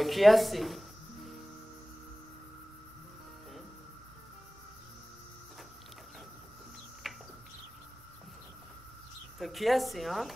تو کی هستی؟ تو کی هستی ها؟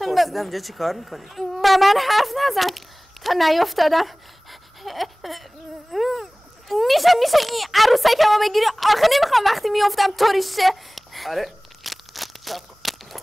پرسیدم اینجا چی کار می‌کنی؟ با من حرف نزن. تا نیفتادم. میشه میشه این عروسه که ما بگیری؟ آخه نمی‌خوام وقتی میفتم طوریشه آره.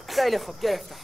خیلی خوب. گرفتم.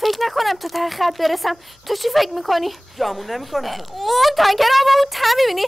فکر نکنم تو ته خط برسم. تو چی فکر می‌کنی؟ جامون نمی‌کنه. اون تانکر هم اون ته می‌بینی؟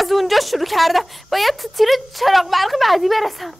از اونجا شروع کردم. باید تو تیر چراغ برق بعدی برسم.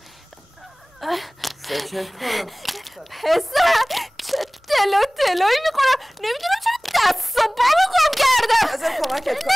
پسر چه تلو تلوی می‌کنم. نمی‌دونم چرا دست و بابا گم کردم. ازم کمکت کن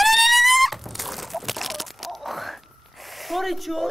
توری چو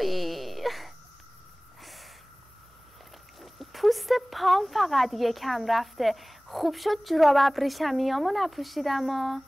پوست پام فقط یکم رفته. خوب شد جوراب ابریشمیامو نپوشیدم ها.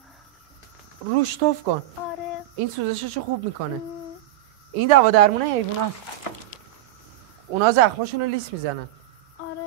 روش توف کن. آره. این سوزششو خوب می‌کنه. این دوا درمون حیوان هست اونا زخماشون رو لیس می‌زنن. آره.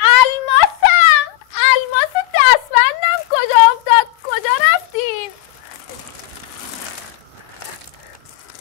الماسم! الماس دستبندم. کجا افتاد؟ کجا رفتین؟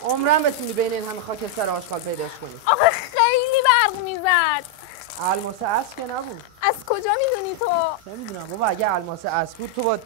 عمرم بتونی بین این همه خاکستر آشغال پیداش کنی. آخه خیلی برق می‌زد. الماس اصل که نبود. از کجا می‌دونی تو؟ نمی‌دونم بابا اگه الماس اصل بود تو با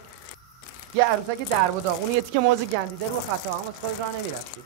یه عروسک درب و داغون یه تیکه موز گندیده رو خطا هم از خود راه نمی‌رفتی.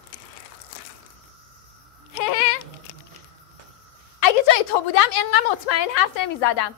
اگه جای تو بودم اینقدر مطمئن حرف نمی‌زدم.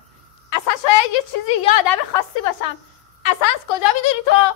اصلا شاید یه چیزی یه آدم خاصی باشم. اصلا از کجا می‌دونی تو؟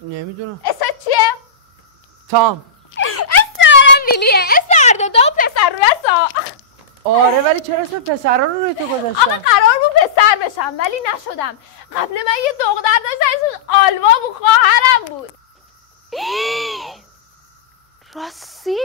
نمی‌دونم. اسمت چیه؟ تام. اسم ویلیه. اسم هر دو و پسر رو رسا. آره ولی چرا اسم پسرا رو روی تو آقا گذاشتن قرار بود پسر بشم ولی نشدم. قبل من یه دختر داشتم اسمش آلوا بود خواهرم بود. راستی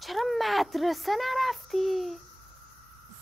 چرا مدرسه نرفتی؟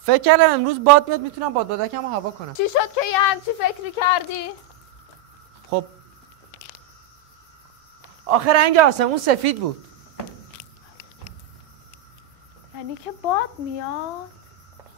فکر کردم امروز باد میاد می‌تونم باد بادکم رو هوا کنم. چی شد که یه همچی فکری کردی؟ خب. آخر رنگ آسمون سفید بود. یعنی که باد میاد.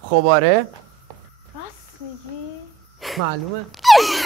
خب آره. راست میگی؟ معلومه.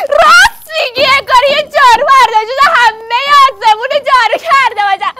راست میگی انگار یه جارو برداشته همه آسمون رو جارو کرده باشن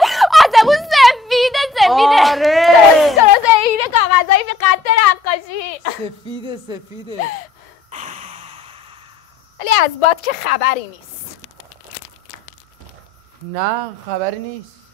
آسمون سفیده سفیده. آره. درست این کاغذهایی به قد نقاشی. سفیده سفیده. ولی از باد که خبری نیست. نه خبری نیست.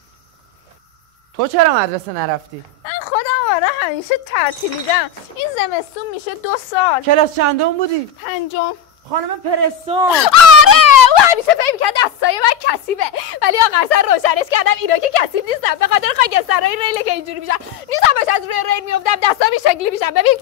تو چرا مدرسه نرفتی؟ من همیشه تعطیلیدم. این زمستون میشه دو سال. کلاس چندم بودی؟ پنجم. خانم پرستون. آره او همیشه فکر می‌کرد دستای من کثیفه. ولی آخر سر روشنش کردم اینا که کثیف نیستم به خاطر خاکسترهای ریل که اینجوری میشن. نیستم باش از روی ریل میافتم دستام این شکلی میشن. ببین.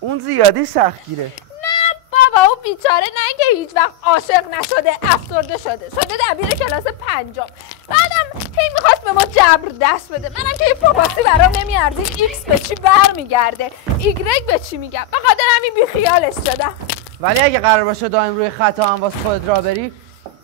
اون زیادی سختگیره. نه بابا اون بیچاره نه اینکه هیچ وقت عاشق نشده افسرده شده. شده دبیر کلاس پنجم. بعدم هی می‌خواست به ما جبر دست بده. منم که یه پاپاسی برام نمی‌ارزید ایکس به چی برمیگرده؟ ایگرگ به چی میگم به خاطر همین بیخیالش شدم. ولی اگه قرار باشه دائم روی خط آهن واسه خودت راه بری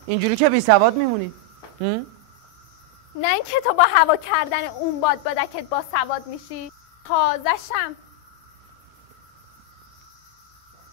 اینجوری که بی سواد میمونی؟ نه اینکه تو با هوا کردن اون باد بادکت با سواد میشی. تازشم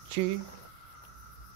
چی؟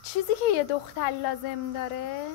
چیزی که یه دختر لازم داره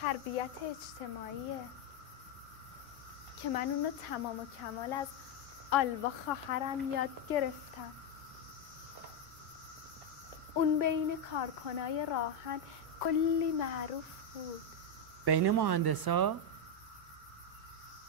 تربیت اجتماعیه. که من اونو تمام و کمال از آلوا خواهرم یاد گرفتم. اون بین کارکنای راهن کلی معروف بود. بین مهندسا؟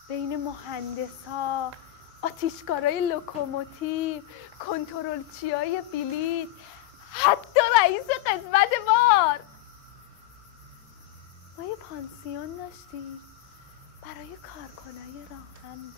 بین مهندسا آتیشکارای لوکوموتیو کنترلچی های بلیت حتی رئیس قسمت بار. ما یه پانسیون داشتیم. برای کارکنای راه‌آهن. بود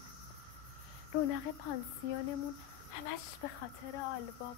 رونق پانسیونمون همش به خاطر آلبا بود.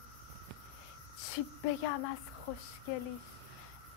چی بگم از خوشگلیش؟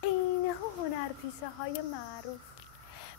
عین هنرپیشه های معروف.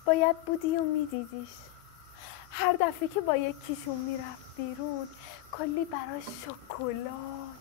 باید بودی و میدیدیش. هر دفعه که با یکیشون می‌رفت بیرون کلی براش شکلات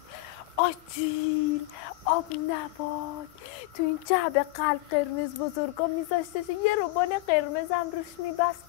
آجیل آب نبات تو این جعبه قلب قرمز بزرگا میذاشته یه روبان قرمزم روش میبست.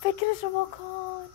فکرشو بکن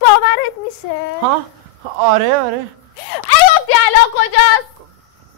باورت میشه؟ ها؟ آره آره. ای الان کجاست؟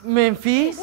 منفیس؟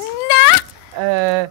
نه.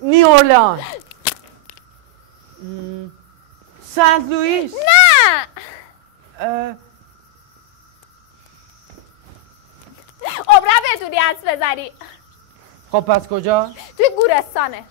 نیورلان سنت لوئیس؟ نه. عمرم بتونی حدس بزنی. خب پس کجا؟ توی گورستانه.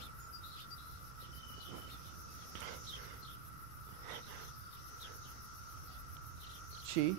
چی؟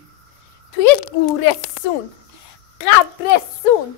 توی گورستون. قبرستون.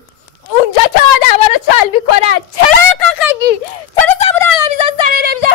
اونجا که آدم رو چال می‌کنن. چرا خنگی؟ چرا زبون آدم میزن سره نمیزن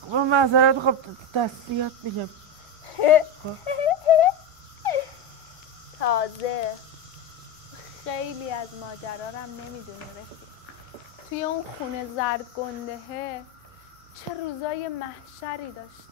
خب معذرت خب تسلیت میگم. تازه. خیلی از ماجرا رو هم نمی‌دونی رفیق. توی اون خونه زرد گندهه چه روزای محشری داشتی؟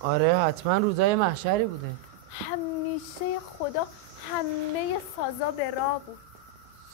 آره حتما روزای محشری بوده. همیشه خدا همه سازا به راه بود.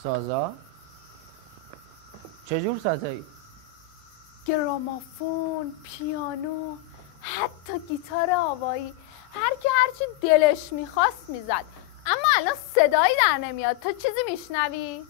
سازا؟ چجور سازایی؟ گرامافون پیانو حتی گیتار آوایی. هر کی هرچی دلش می‌خواست می‌زد. اما الان صدایی در نمیاد. تو چیزی میشنوی؟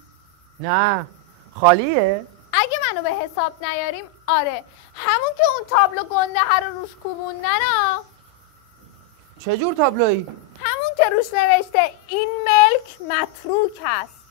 نه خالیه. اگه منو به حساب نیاریم آره. همون که اون تابلو گنده هر رو روش کوبوندن ها چجور تابلویی؟ همون که روش نوشته این ملک متروک هست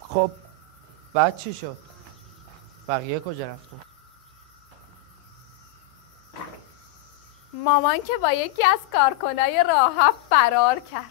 خب بعد چی شد؟ بقیه کجا رفتن؟ مامان که با یکی از کارکنای راهب فرار کرد.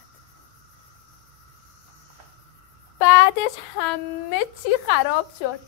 بعدش همه چی خراب شد.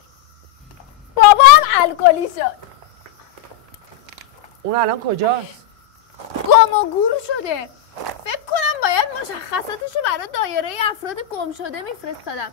بابا هم الکلی شد. اون الان کجاست؟ گم و گور شده. فکر کنم باید مشخصاتشو برای دایره افراد گم شده میفرستادم.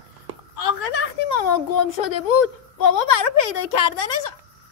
آخه وقتی ماما گم شده بود بابا برای پیدا کردنش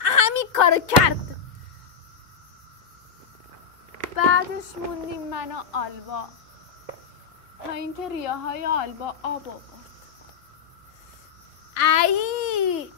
همین کارو کرد. بعدش موندیم من و آلبا. تا اینکه ریاهای آلبا آب آورد. ای!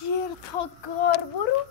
گیر تا گاربو رو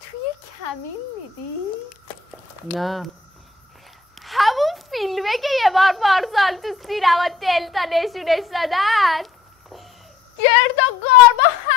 توی کمیل میدی؟ نه. همون فیلمه که یه بار پارسال تو سینما دلتا نشونش دادن. گرد و گاربا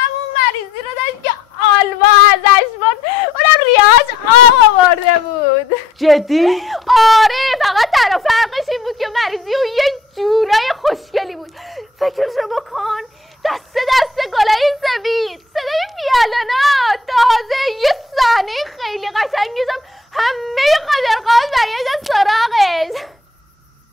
مریضی رو داشت که آلما ازش بود. اونم ریاش آب آورده بود. جدی؟ آره فقط تنها فرقش این بود که مریضی اون یه جورای خوشگلی بود. فکرشو بکن دست دست گلای سفید صدای ویالونا. تازه یه صحنه خیلی قشنگش هم همه قدرقاز برگشتن سراغش.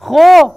خب.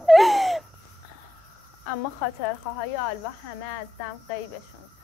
اما خاطرخواهای آلوا همه از دم غیبشون. زد.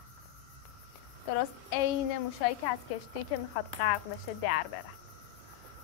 درست عین موشایی که از کشتی که می‌خواد غرق بشه در برن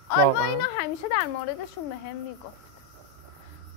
آلوا واقعا؟ اینو همیشه در موردشون به هم می‌گفت.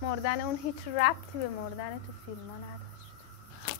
مردن اون هیچ ربطی به مردن تو فیلم ها نداشت.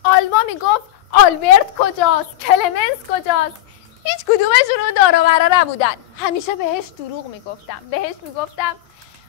آلوا می‌گفت آلبرت کجاست؟ کلمنس کجاست؟ هیچ کدومشون اون دور و برا نبودن. همیشه بهش دروغ می‌گفتم. بهش می‌گفتم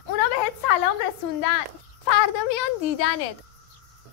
اونا بهت سلام رسوندن. فردا میان دیدنت.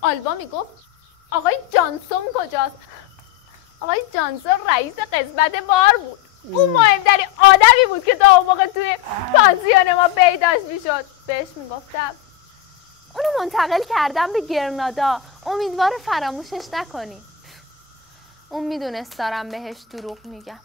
آلوا می‌گفت آقای جانسون کجاست؟ آقای جانسون رئیس قسمت بار بود. اون مهمترین آدمی بود که تا اون موقع توی پانسیون ما پیداش می‌شد. بهش می‌گفتم. اونو منتقل کردم به گرنادا. امیدوار فراموشش نکنی. اون می‌دونست دارم بهش دروغ میگم.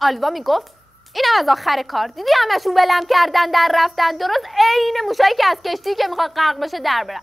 آلوا می‌گفت اینم از آخر کار. دیدی همشون ولم کردن در رفتن. درست عین موشایی که از کشتی که می‌خواد غرق بشه در برن.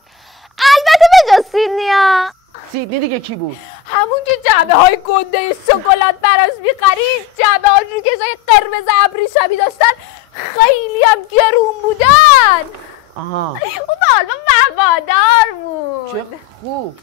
البته به جز سیدنیا سیدنی دیگه کی بود؟ همون که جعبه های گنده شکلات براش می‌خرید جعبه ها رو که جای قرمز ابریشمی داشتن خیلی هم گرون بودن. آها. اون به آلبا وفادار بود. چه خوب.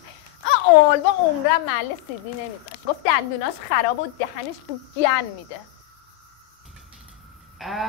آلبا عمرم محل سیدنی نمیذاشت. گفت دندوناش خراب و دهنش بو گن میده.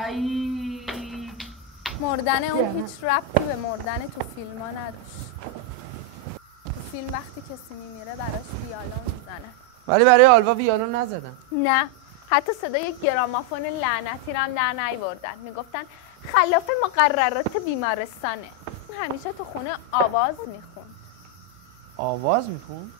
ای. مردن اون هیچ ربطی به مردن تو فیلم ها نداشت. فیلم وقتی کسی میمیره براش ویالون می‌زنن ولی برای آلوا ویالون نزدن. نه. حتی صدای گرامافون لعنتی رو هم در نیوردن. می‌گفتن خلاف مقررات بیمارستانه. همیشه تو خونه آواز میخون. آواز میخون؟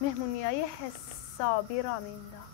مهمونی های حسابی را مینداخت.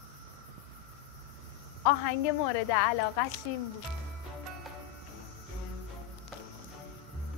آهنگ مورد علاقش این بود.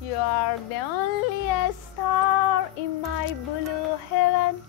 You are the only star in my blue heaven.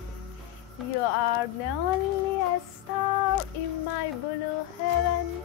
You are the only star in my blue heaven.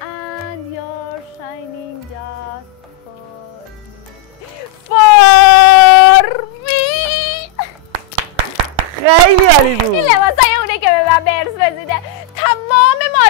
And you're shining just for me. For me! Genial! Y le vas a una que me va a ver,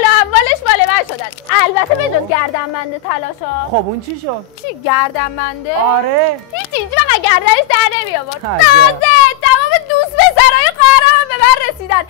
مال و اموالش مال من شدن. البته به جز گردنبنده تلاشا. خب اون چی شد؟ چی گردنبنده؟ آره. هیچ چیزی فقط گردنش در نمی آورد. تازه تمام دوست پسرای خواهرام به من رسیدن.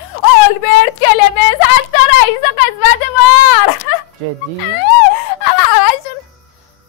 آلبرت کلمنس حتی رئیس قسمت بار جدی؟ اما همشون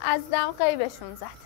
از دم قیبشون زد.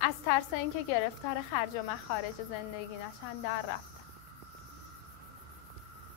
از ترس اینکه گرفتار خرج و مخارج زندگی نشن در رفتن.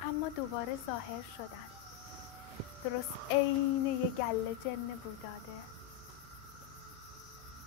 اما دوباره ظاهر شدن. درست عین یه گله جن بوداده.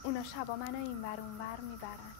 اونا شبا منو این ور اون ور می‌برن.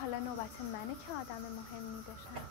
حالا نوبت منه که آدم مهمی بشم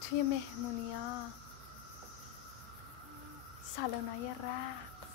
توی مهمونیا. سالنای رقص.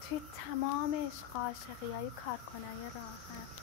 توی تمام عشق های کارکنای راهن.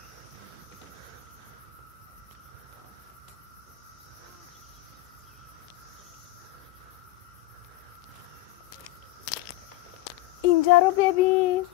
اینجا رو ببین.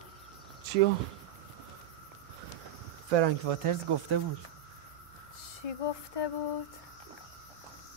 چیو؟ فرانک واترز گفته بود. چی گفته بود؟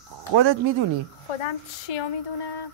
خودت می‌دونی. خودم چیو می‌دونم؟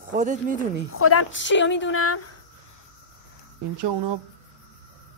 خودت می‌دونی. خودم چیو می‌دونم؟ اینکه اونا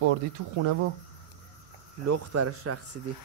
بردی تو خونه و لخت براش رقصیدی. آه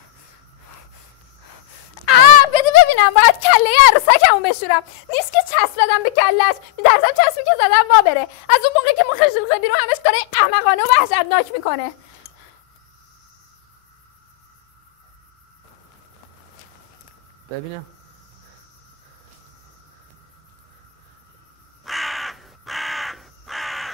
ببینم باید کله عروسکمو بشورم. نیست که چسب دادم به کلش میترسم چسبی که زدم وا بره. از اون موقع که مخش ریخته بیرون همش کاره احمقانه و وحشتناک می‌کنه. ببینم.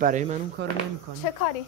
برای من اون کارو نمی‌کنه. چه کاری؟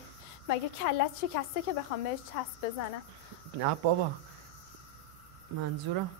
مگه کلت شکسته که بخوام بهش چسب بزنم؟ نه بابا منظورم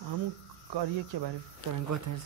همون کاریه که برای فرانک واترز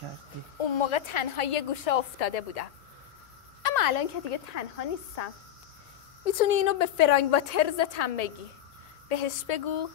کردی. اون موقع تنها یه گوشه افتاده بودم. اما الان که دیگه تنها نیستم. می‌تونی اینو به فرانک واترزتم بگی. بهش بگو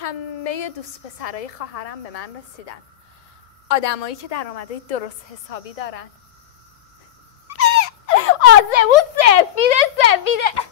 همه دوست پسرای خواهرم به من رسیدن. آدمایی که درآمدهای درست حسابی دارن. آسمون سفید سفیده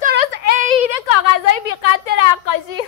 درست عین کاغذهای بی قد نقاشی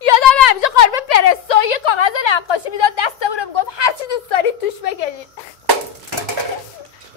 یادم همیشه خانم پرستو یه کاغذ نقاشی می‌داد دستمون رو می‌گفت هرچی دوست دارید توش بکشید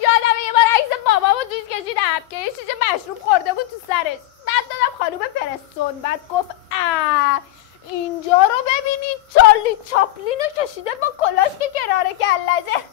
یادم یه بار عکس بابامو توش کشیدم که یه شیشه مشروب خورده بود تو سرش. بعد دادم خانوم پرستون بعد گفت اه اینجا رو ببینید چارلی چاپلین رو کشیده با کلاش که کنار کلشه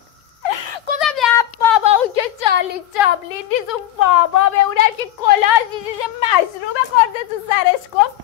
گفتم نه بابا اون که چارلی چاپلین نیست اون بابا به اونم که کلاش یه شیشه مشروب خورده تو سرش. گفت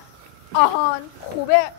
آهان خوبه.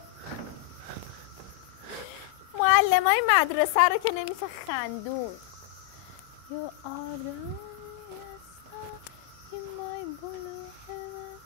معلم های مدرسه رو که نمیشه خندون. You are the only star in my blue heaven.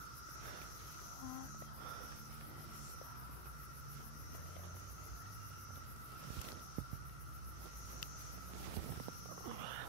You are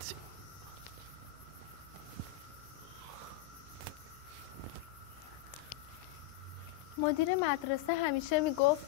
the only star. مدیر مدرسه همیشه می‌گفت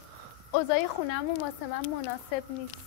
اوضاع خونهمون واسه من مناسب نیست.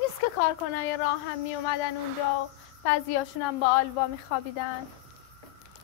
نیست که کارکنای راه هم می اومدن اونجا و بعضیاشون هم با آلوا میخوابیدن.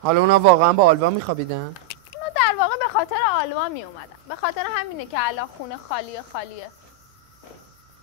حالا اونا واقعا با آلوا میخوابیدن؟ اونا در واقع به خاطر آلوا می اومدن به خاطر همینه که الان خونه خالیه خالیه.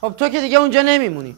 خب تو که دیگه اونجا نمیمونی.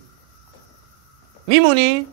میمونی؟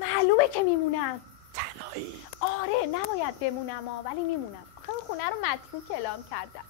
معلومه که میمونم. تنهایی. آره نباید بمونم ها ولی میمونم. اون خونه رو متروک اعلام کردن.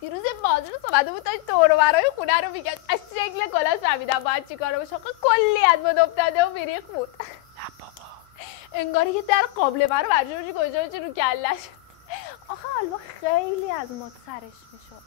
دیروز رو صحبت بود داشت دور و برای خونه رو میگه از شکل کلاس فهمیدم باید چیکار باشه آخه کلی از مد افتاده و بیریخ بود. نه بابا. انگار یه در قابل رو برجا کجا رو کلش. آخه حالا خیلی از مد سرش می‌شد.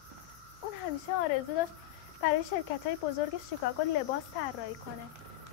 اون همیشه آرزو داشت برای شرکت های بزرگ شیکاگو لباس طراحی کنه.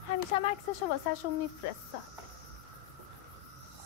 همیشه هم عکسش رو واسهشون میفرستاد.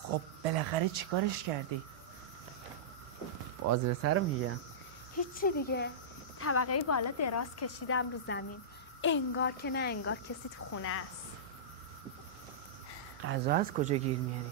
خب بالاخره چیکارش کردی؟ بازر سر میگم هیچی دیگه. طبقه بالا دراز کشیدم رو زمین. انگار که نه انگار کسی تو خونه است. غذا از کجا گیر میاری؟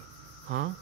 ها؟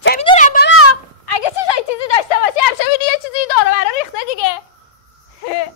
چه می‌دونم بابا؟ اگه چیزای چیزی داشته باشی همیشه میدی یه چیزی دور برا ریخته دیگه.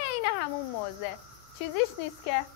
عین همون موزه. چیزیش نیست که.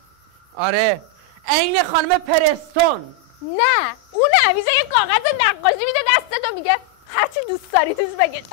آره. عین خانم پرستون. نه. اون همیشه یه کاغذ نقاشی میده دستتو میگه. هرچی دوست داری توش بگید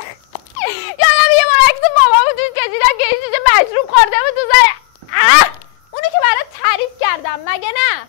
یادم یه بار عکس بابامو توش کشیدم که یه چیز مشروب خورده بود تو سر اه! اونی که برات تعریف کردم مگه نه؟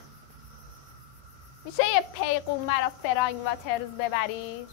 میشه یه پیغون برا فرانک واترز ببری؟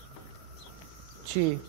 چی؟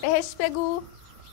بهش بگو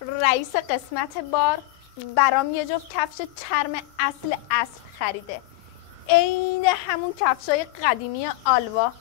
رئیس قسمت بار برام یه جفت کفش چرم اصل اصل خریده. عین همون کفشای قدیمی آلوا.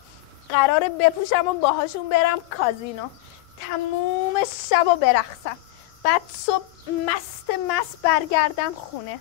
قراره بپوشم و باهاشون برم کازینو. تموم شب و برخصم بعد صبح مست مست برگردم خونه.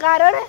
قراره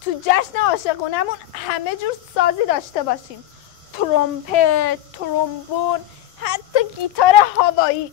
تو جشن عاشقونمون همه جور سازی داشته باشیم. ترومپت، ترومبون، حتی گیتار هوایی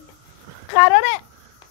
قراره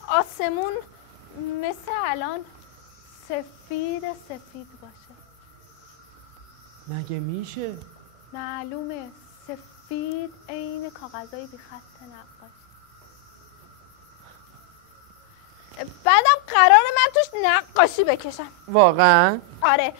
آسمون مثل الان سفید سفید باشه. مگه میشه؟ معلومه. سفید عین کاغذای بی خط نقاشی بعدم قرار من توش نقاشی بکشم. واقعا؟ آره.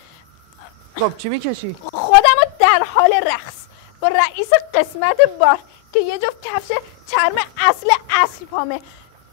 خب چی می‌کشی؟ خودم در حال رقص. با رئیس قسمت بار که یه جفت کفش چرم اصل اصل پامه.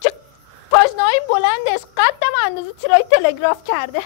که پاشنه بلندش. قدم اندازه تیرای تلگراف کرده.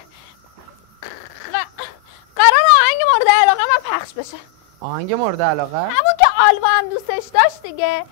قرار آهنگ مورد علاقه من پخش بشه. آهنگ مورد علاقه همون که آلوا هم دوستش داشت دیگه.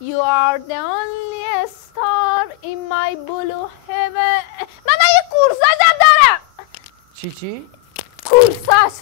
You are the only star in my blue heaven. من من یه کورساژم دارم. چی چی؟ کورساژ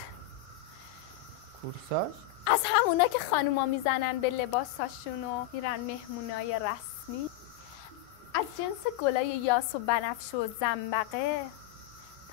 کورساژ از همونا که خانوما می‌زنن به لباساشون و میرن مهمونای رسمی. از جنس گلای یاس و بنفش و زنبقه.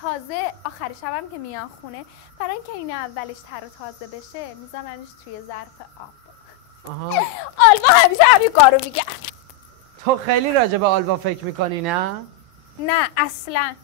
تازه آخر شبم که میان خونه برای اینکه این اولش تر و تازه بشه میزننش توی ظرف آب. آها. آلوا همیشه همین کارو می‌کرد. تو خیلی راجع به آلوا فکر می‌کنی نه؟ نه اصلا.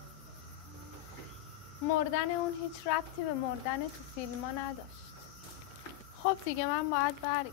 مردن اون هیچ ربطی به مردن تو فیلم ها نداشت. خب دیگه من باید برگردم.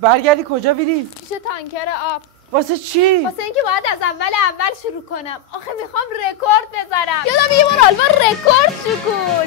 برگردی کجا بیری؟ پیش تانکر آب. واسه چی؟ واسه اینکه باید از اول اول شروع کنم. آخه می‌خوام رکورد بذارم. یادم یه بار آلوا رکورد شکون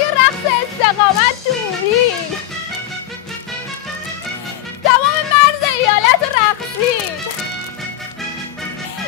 یه رقص استقامت تو موبیل تمام مرز ایالت رقصید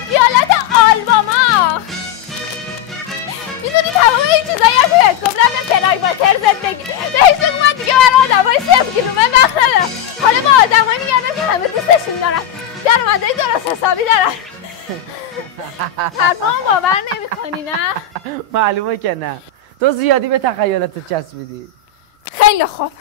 ایالت آلباما. می‌دونی تمام این چیزایی هم توی گفتم به پلای واتر زندگی. بهش بگو من دیگه برای آدم های صفر کیلومتر وقت ندارم. حالا با آدم های میگردم که همه دوستشون دارن. درآمدهای درست حسابی دارن. حرفامو باور نمی کنی نه؟ معلومه که نه. تو زیادی به تخیلات چسبیدی. خیلی خوب.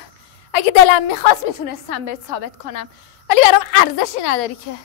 اگه دلم می‌خواست می‌تونستم بهت ثابت کنم. ولی برام ارزشی نداری که.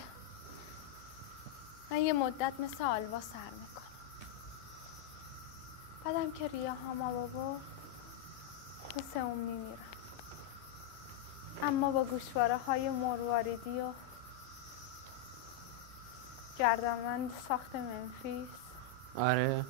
من یه مدت مثل آلوا سر می‌کنم. بعدم که ریاهام بابا مثل اون میمیرم. اما با گوشواره های مرواریدی و گردنبند ساخت منفیس. آره.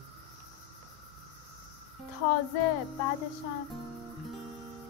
تازه بعدشم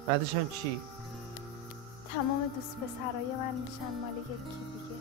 بعدش هم چی؟ تمام دوست پسرای من میشن مال یکی دیگه.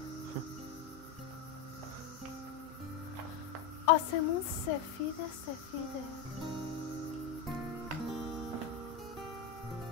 آسمون سفید سفیده.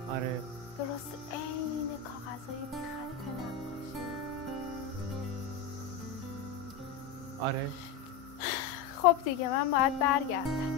آره. درست عین کاغذهای خط نقاشی آره. خب دیگه من باید برگردم.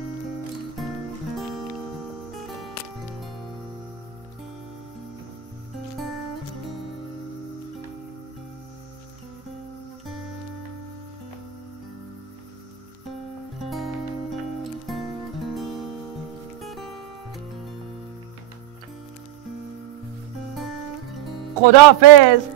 خدافز